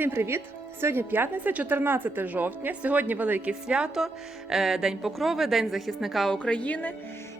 Всім привіт! Сьогодні п'ятниця, 14 жовтня. Сьогодні велике свято, е, День Покрови, День захисника України.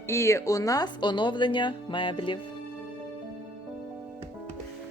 І у нас оновлення меблів.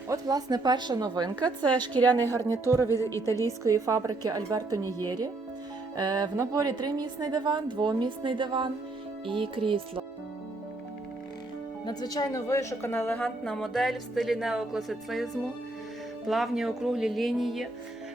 От, власне, перша новинка це шкіряний гарнітур від італійської фабрики Альберто Нієрі. Е, В наборі тримісний диван, двомісний диван і крісло. Надзвичайно вишукана елегантна модель в стилі неокласицизму плавні округлі лінії,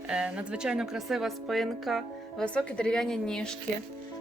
е, надзвичайно красива спинка, високі дерев'яні ніжки.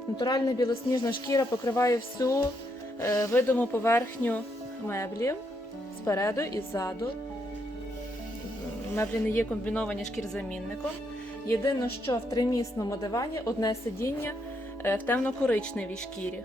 Натуральна білосніжна шкіра покриває всю е, видиму поверхню меблів спереду і ззаду. Меблі не є комбіновані шкірзамінником. Єдине, що в тримісному дивані одне сидіння е, в темно-коричневій шкірі.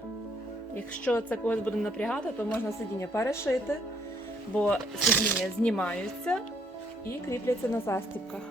Якщо це когось буде напрягати, то можна сидіння перешити, бо сидіння знімаються і кріпляться на застібках.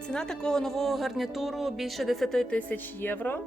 Ціна такого нового гарнітуру більше 10 тисяч євро.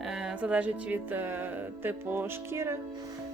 Е, Залежить від е, типу шкіри,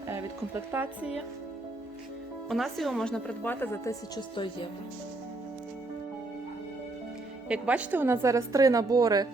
е, від комплектації. У нас його можна придбати за 1100 євро. Як бачите, у нас зараз три набори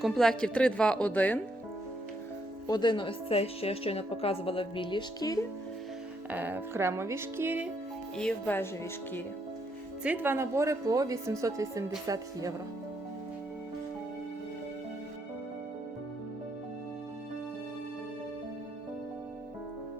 комплектів 3, 2, 1. Один ось цей, що я щойно показувала в білій шкірі в кремовій шкірі і в бежевій шкірі. Ці два набори по 880 євро.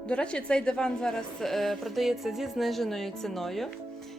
До речі, цей диван зараз е, продається зі зниженою ціною.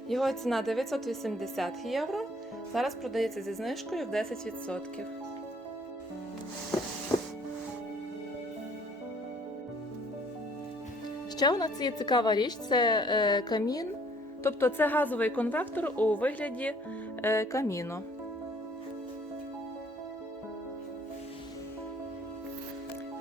Його ціна 980 євро. Зараз продається зі знижкою в 10%. Ще у нас є цікава річ це е, камін. Тобто це газовий конвектор у вигляді е, каміну.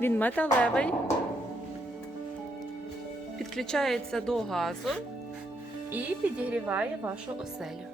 Він металевий, підключається до газу і підігріває вашу оселю.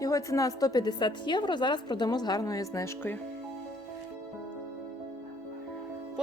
Його ціна 150 євро. Зараз продамо з гарною знижкою.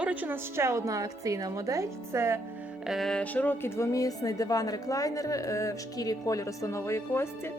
Поруч у нас ще одна акційна модель це е, широкий двомісний диван-реклайнер е, в шкірі кольору слонової кості.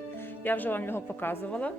Я вже вам його показувала.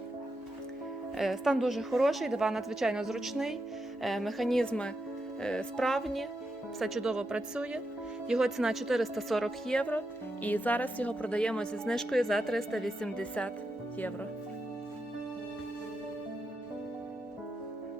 Е, стан дуже хороший, диван надзвичайно зручний, механізми справні, все чудово працює. Його ціна 440 євро, і зараз його продаємо зі знижкою за 380 євро.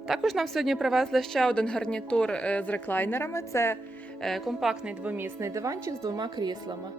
Також нам сьогодні привезли ще один гарнітур е, з реклайнерами. Це е, компактний двомісний диванчик з двома кріслами.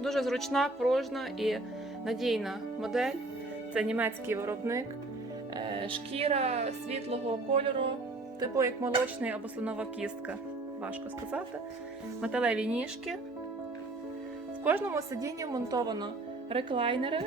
Дуже зручна, пружна і надійна модель. Це німецький виробник, Е, шкіра світлого кольору, типу як молочний або слонова кістка. Важко сказати. Металеві ніжки. В кожному сидінні монтовано реклайнери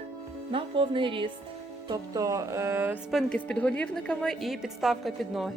на повний ріст. Тобто е, спинки з підголівниками і підставка під ноги.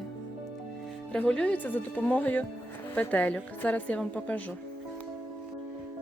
Регулюються за допомогою петельок. Зараз я вам покажу.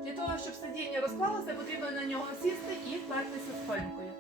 Для того, щоб сидіння розклалося, потрібно на нього сісти і впертися спинкою.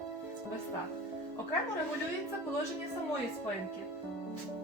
Ось так. Окремо регулюється положення самої спинки.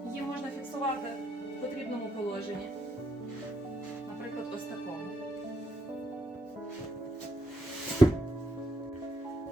Її можна фіксувати в потрібному положенні. Наприклад, ось такому.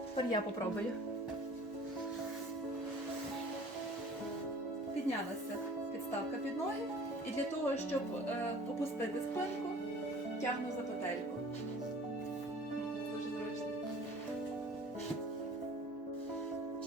Тепер я попробую. Піднялася підставка під ноги, і для того, щоб е, опустити спинку, тягну за петельку. Дуже зручно.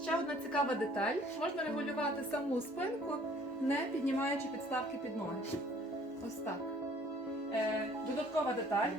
Ще одна цікава деталь. Можна регулювати саму спинку, не піднімаючи підставки під ноги. Ось так. Е, додаткова деталь.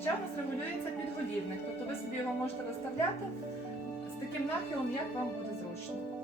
Ще у нас регулюється підголівник. Тобто ви собі його можете виставляти з таким нахилом, як вам буде зручно.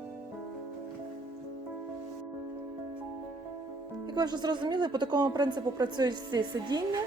Як ви вже зрозуміли, по такому принципу працюють всі сидіння.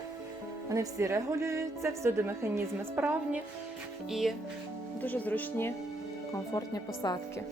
Вони всі регулюються, всюди механізми справні і дуже зручні, комфортні посадки.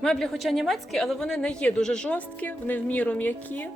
Меблі, хоча німецькі, але вони не є дуже жорсткі, вони в міру м'які.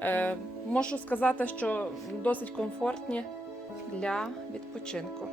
Е, можу сказати, що досить комфортні для відпочинку.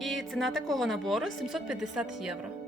І ціна такого набору 750 євро.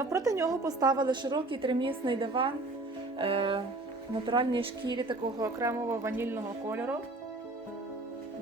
Навпроти нього поставили широкий тримісний диван е, в натуральній шкірі такого окремого ванільного кольору.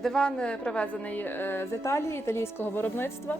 Диван е, привезений е, з Італії, італійського виробництва.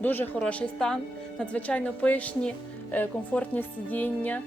Дуже хороший стан, надзвичайно пишні, е, комфортні сидіння,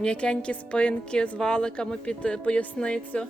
м'якенькі спинки з валиками під поясницю.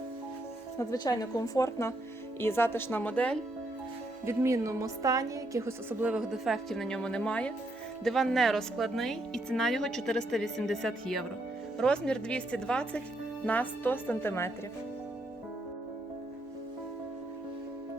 Надзвичайно комфортна і затишна модель. В відмінному стані, якихось особливих дефектів на ньому немає. Диван не розкладний і ціна його 480 євро. Розмір 220 на 100 см.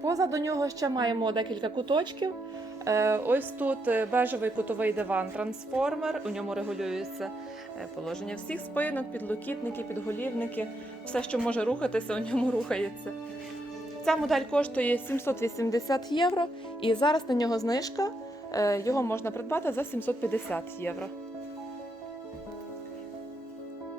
Позаду нього ще маємо декілька куточків. Е, Ось тут е, бежевий кутовий диван трансформер. У ньому регулюється е, положення всіх спинок, підлокітники, підголівники. Все, що може рухатися, у ньому рухається. Ця модель коштує 780 євро, і зараз на нього знижка. Е, Його можна придбати за 750 євро.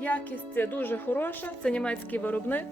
Якість дуже хороша, це німецький виробник.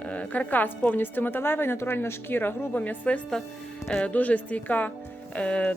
Е, Каркас повністю металевий, натуральна шкіра, груба, м'ясиста, е, дуже стійка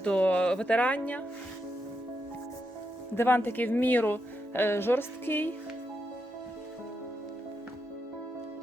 до витирання. Диван такий в міру жорсткий.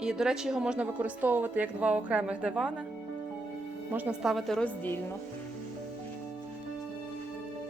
І, до речі, його можна використовувати як два окремих дивани. Можна ставити роздільно.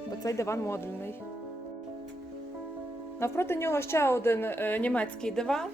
Бо цей диван модульний. Навпроти нього ще один е, німецький диван.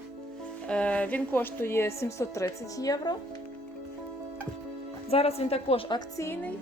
Е, він коштує 730 євро. Зараз він також акційний.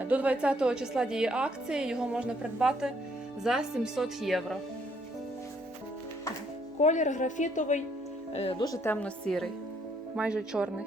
Е, До 20 числа діє акція, його можна придбати за 700 євро. Колір графітовий, дуже темно-сірий, майже чорний.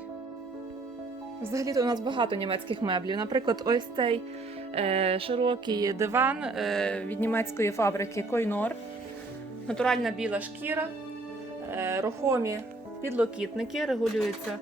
Взагалі-то у нас багато німецьких меблів. Наприклад, ось цей широкий диван е, від німецької фабрики Койнор. Натуральна біла шкіра, е, рухомі підлокітники, регулюється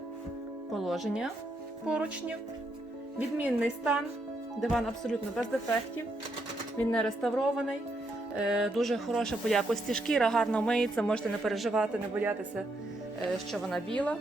положення поручнів. Відмінний стан. Диван абсолютно без дефектів. Він не реставрований. Е, Дуже хороша по якості шкіра, гарно миється, можете не переживати, не боятися, е, що вона біла.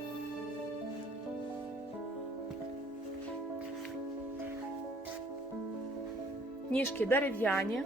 Ніжки дерев'яні.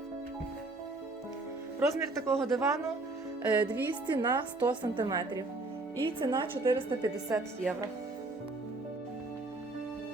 Розмір такого дивану е, 200 на 100 см. І ціна 450 євро.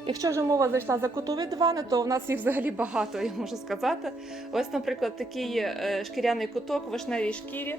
Якщо вже мова зайшла за кутові дивани, то в нас їх взагалі багато, я можу сказати. Ось, наприклад, такий е, шкіряний куток в вишневій шкірі.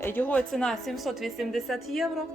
Е, Його ціна 780 євро.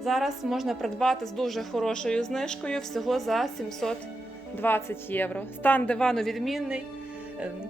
Зараз можна придбати з дуже хорошою знижкою всього за 720 євро. Стан дивану відмінний, е,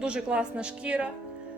дуже класна шкіра,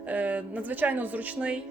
е, надзвичайно зручний,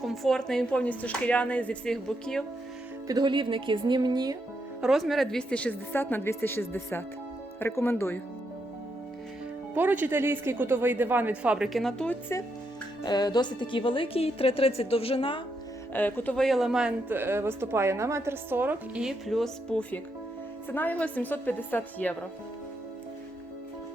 комфортний, він повністю шкіряний зі всіх боків. Підголівники знімні, розміри 260 на 260. Рекомендую. Поруч італійський кутовий диван від фабрики Натуцці. Е, Досить такий великий, 3,30 довжина. Е, Кутовий елемент е, виступає на 1,40 м і плюс пуфік. Ціна його 750 євро.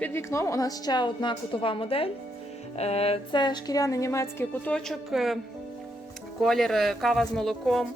Під вікном у нас ще одна кутова модель. Е, Це шкіряний німецький куточок, е, колір е, кава з молоком,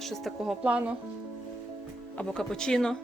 щось такого плану або капучино.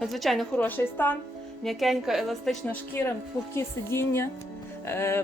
Надзвичайно хороший стан, м'якенька еластична шкіра, пухкі сидіння,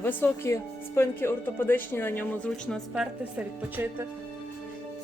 високі спинки ортопедичні, на ньому зручно спертися, відпочити.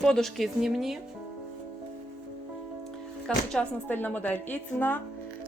Подушки знімні. Така сучасна стильна модель. І ціна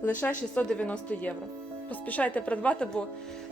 лише 690 євро. Поспішайте придбати, бо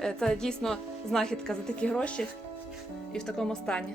е, це дійсно знахідка за такі гроші і в такому стані.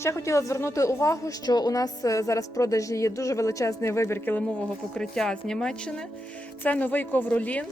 Ще хотіла звернути увагу, що у нас е, зараз в продажі є дуже величезний вибір килимового покриття з Німеччини. Це новий ковролін.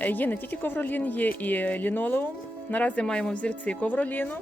Е, Є не тільки ковролін, є і лінолеум. Наразі маємо взірці ковроліну.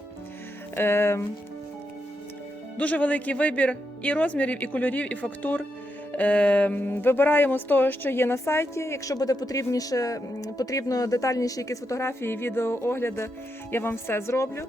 Дуже великий вибір і розмірів, і кольорів, і фактур. Ем, Вибираємо з того, що є на сайті. Якщо буде потрібніше, потрібно детальніші якісь фотографії, відео, огляди, я вам все зроблю.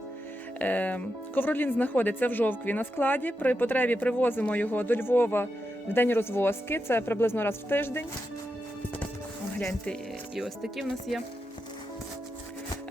Ем, Ковролін знаходиться в жовкві на складі. При потребі привозимо його до Львова в день розвозки. Це приблизно раз в тиждень. Гляньте, і ось такі в нас є.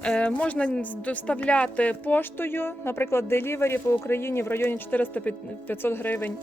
Е, Можна доставляти поштою, наприклад, делівері по Україні в районі 400-500 гривень.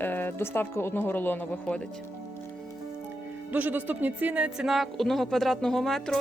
е, Доставка одного рулону виходить. Дуже доступні ціни. Ціна одного квадратного метру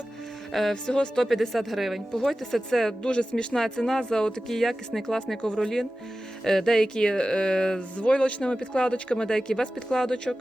е, всього 150 гривень. Погодьтеся, це дуже смішна ціна за отакий якісний класний ковролін. Деякі з войлочними підкладочками, деякі без підкладочок.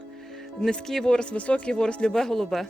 Низький ворс, високий ворс, любе голубе.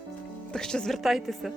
Так що звертайтеся.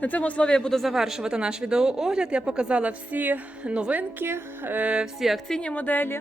На цьому слові я буду завершувати наш відеоогляд. Я показала всі новинки, е, всі акційні моделі.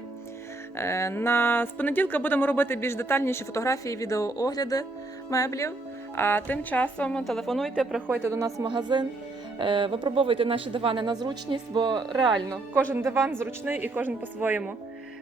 Е, На з понеділка будемо робити більш детальніші фотографії, відеоогляди меблів. А тим часом телефонуйте, приходьте до нас в магазин, е, випробовуйте наші дивани на зручність, бо реально кожен диван зручний і кожен по-своєму.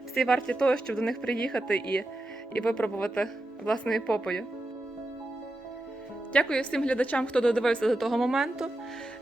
Всі варті того, щоб до них приїхати і, і випробувати власною попою. Дякую всім глядачам, хто додивився до того моменту.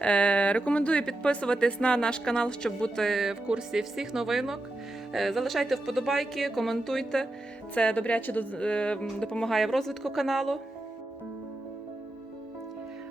Е, рекомендую підписуватись на наш канал, щоб бути в курсі всіх новинок. Е, залишайте вподобайки, коментуйте. Це добряче е, допомагає в розвитку каналу.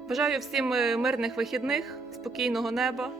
Бажаю всім мирних вихідних, спокійного неба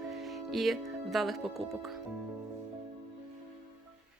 і вдалих покупок.